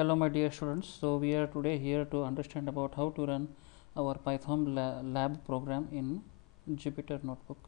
hello my dear students. So we are today here to understand about how to run our python la lab program in jupyter notebook.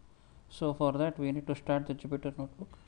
So for that we need to start the jupyter notebook.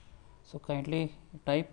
So kindly type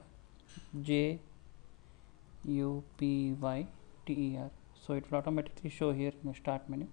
j u p y t e r. So it will automatically show here in the start menu.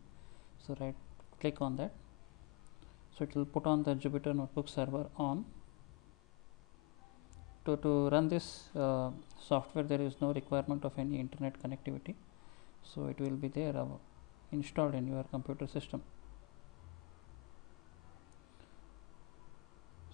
So right click on that. So it will put on the jupyter notebook server on. To, to run this uh, software there is no requirement of any internet connectivity. So it will be there uh, installed in your computer system.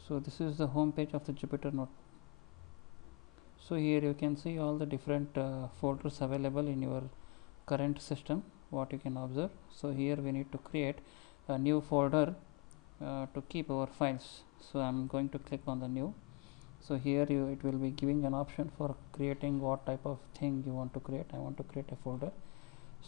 So this is the home page of the Jupyter notebook so here you can see all the different uh, folders available in your current system what you can observe. So here we need to create a new folder uh, to keep our files. So I'm going to click on the new so here you it will be giving an option for creating what type of thing you want to create. I want to create a folder.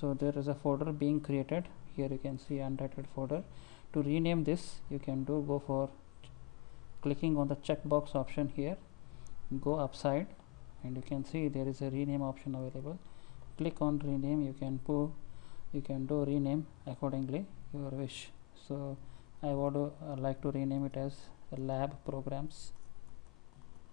So there is a folder being created. Here you can see untitled folder. To rename this you can do go for clicking on the checkbox option here. Go upside and you can see there is a rename option available. Click on rename. You can pull you can do rename accordingly your wish. So I would uh, like to rename it as lab programs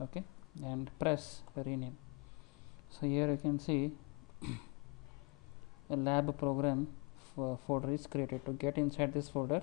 okay? And press rename so here you can see a lab program folder is created. To get inside this folder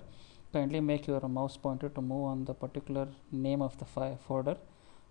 kindly make your mouse pointer to move on the particular name of the folder.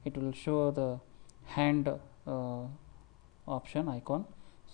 It will show the hand uh, option icon.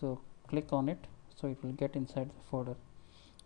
So click on it. So it will get inside the folder.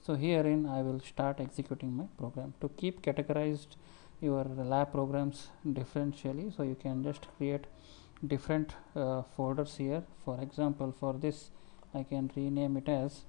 So herein I will start executing my program. To keep categorized your lab programs differentially. So you can just create different uh, folders here. For example for this I can rename it as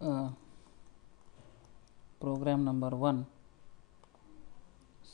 uh, program number one.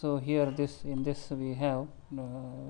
So here this in this we have uh,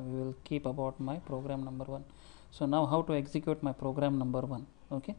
we will keep about my program number one. So now how to execute my program number one? Okay.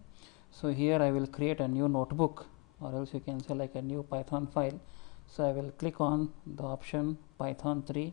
So here I will create a new notebook or else you can say like a new python file so I will click on the option python 3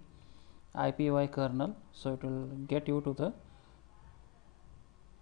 IPY kernel. So it will get you to the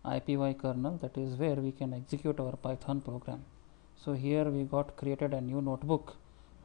IPY kernel. That is where we can execute our python program. So here we got created a new notebook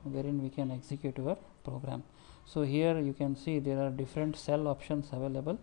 wherein we can execute our program. So here you can see there are different cell options available.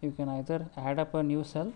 You can either add up a new cell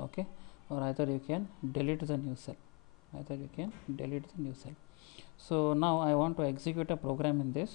okay or either you can delete the new cell. Either you can delete the new cell so now I want to execute a program in this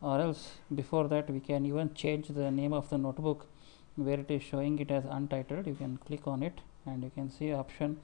or else before that we can even change the name of the notebook where it is showing it as untitled. You can click on it and you can see option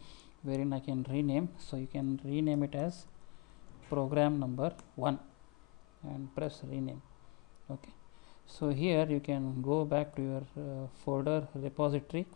wherein I can rename. So you can rename it as program number 1 and press rename. Okay. So here you can go back to your uh, folder repository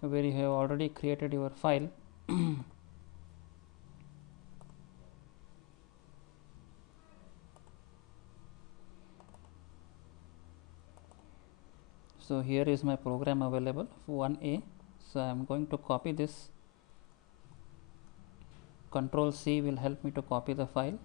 where you have already created your file so here is my program available. 1a so I am going to copy this. Control C will help me to copy the file.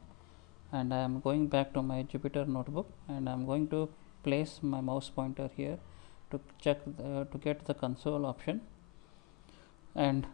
And I am going back to my Jupyter notebook. And I am going to place my mouse pointer here to check the, to get the console option. And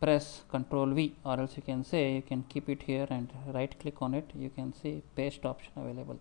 press control V or else you can say you can keep it here and right click on it. You can see paste option available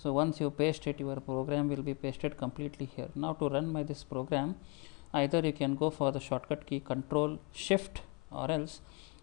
so once you paste it your program will be pasted completely here. Now to run my this program either you can go for the shortcut key control shift or else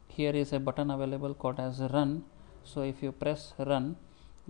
here is a button available called as run. So if you press run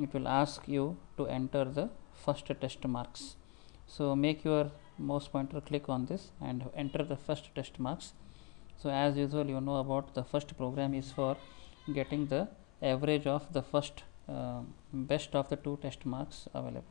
it will ask you to enter the first test marks. So make your mouse pointer click on this and enter the first test marks. So as usual you know about the first program is for getting the average of the first uh, best of the two test marks available.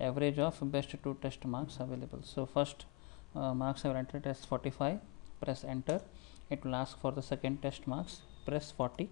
Average of best two test marks available. So first uh, marks have entered as 45 press enter. It will ask for the second test marks press 40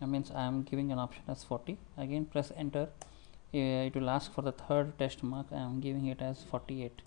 that means I am giving an option as 40 again press enter. Uh, it will ask for the third test mark. I am giving it as 48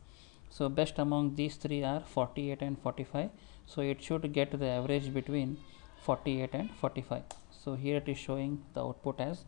so best among these three are 48 and 45 so it should get the average between 48 and 45 so here it is showing the output as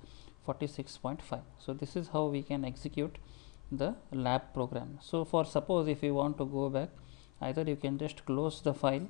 46.5 so this is how we can execute the lab program. So, for suppose if you want to go back either you can just close the file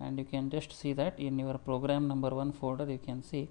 and you can just see that in your program number 1 folder you can see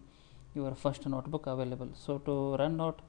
your first notebook available. So, to run out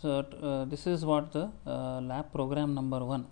so uh, this is what the uh, lab program number 1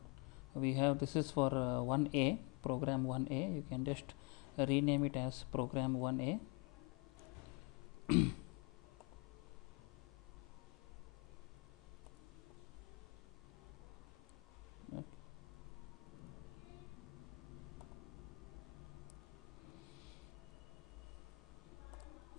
we have this is for uh, 1a program 1a you can just rename it as program 1a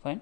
fine.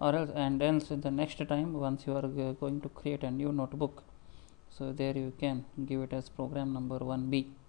Or else and else the next time once you are going to create a new notebook so there you can give it as program number 1b okay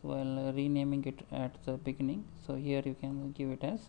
so while uh, renaming it at the beginning. So here you can give it as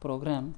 program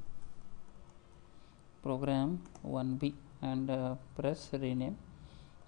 program 1b and uh, press rename.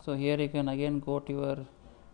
So here you can again go to your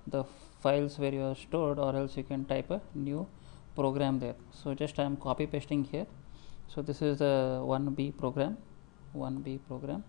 the files where you are stored or else you can type a new program there. So just I am copy pasting here. So this is the 1b program 1b program.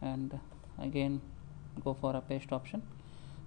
And again go for a paste option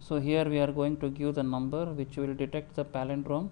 so here we are going to give the number which will detect the palindrome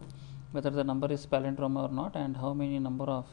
whether the number is palindrome or not and how many number of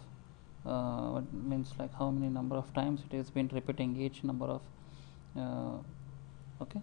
uh, means like how many number of times it has been repeating each number of uh, okay?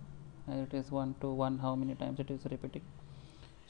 It is 1 to 1 how many times it is repeating.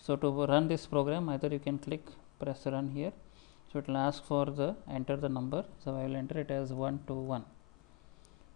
So to run this program either you can click press run here. So it will ask for the enter the number. So I will enter it as 1 to 1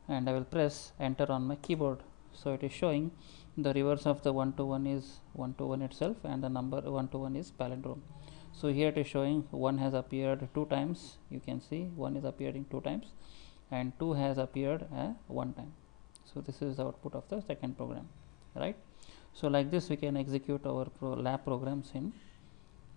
and I will press enter on my keyboard so it is showing the reverse of the 1 to 1 is 1 to 1 itself and the number 1 to 1 is palindrome. So here it is showing 1 has appeared two times. You can see 1 is appearing two times and 2 has appeared uh, one time. So this is the output of the second program right? So like this we can execute our pro lab programs in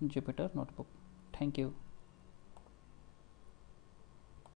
Jupyter notebook. Thank you